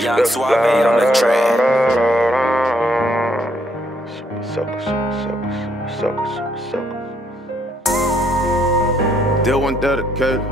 Young Suave on the track. Super soaker, super soaker, super soaker. Deal one dedicated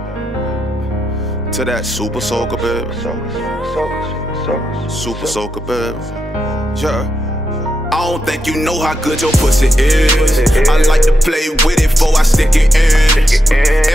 to that super soaker, baby. Super soaker, baby. Yeah. I don't think you know how good your pussy is. I like to play with it before I stick it in.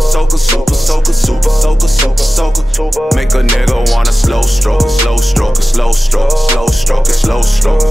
Super soaker, super soaker, super soaker, super soaker. Make a nigga wanna slow stroke, slow stroke, slow stroke, slow stroke, slow stroke.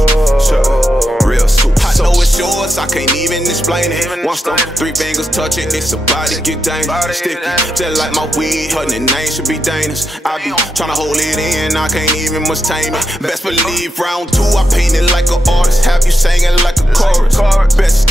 Real super. I know it's yours, I can't even explain it. One stone, three fingers touch it, it's about to get dangerous. Sticky, just like my weed, her name should be dangerous. I be tryna hold it in, I can't even much tame it. Best believe round two, I paint it like an artist. Have you singing like a chorus? Best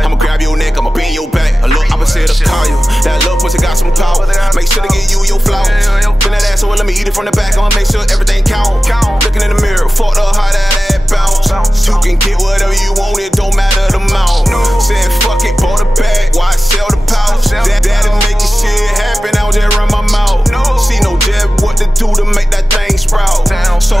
I'ma grab your neck, I'ma bend your back. A little opposite of Kyle. That little pussy got some power. Make sure to get you your flowers. Bend that ass over, let me eat it from the back. I'ma make sure everything count. Looking in the mirror, fucked up how that ass bounce. You can get whatever you want, it don't matter the amount. Said fuck it, bought a bag, why sell the pouch? That that'll make your shit happen, I don't just run my mouth. See no jab, what to do to make that thing sprout. So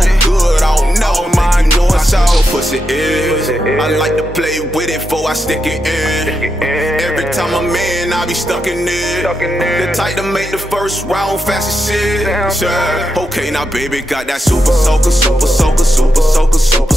good, I don't know, man. You know it's how pussy is. I like to play with it before I stick it in. Every time I'm in, I be stuck in it. The type to make the first round fast as shit. Yeah. Okay, now baby got that super soaker, super soaker, super soaker, super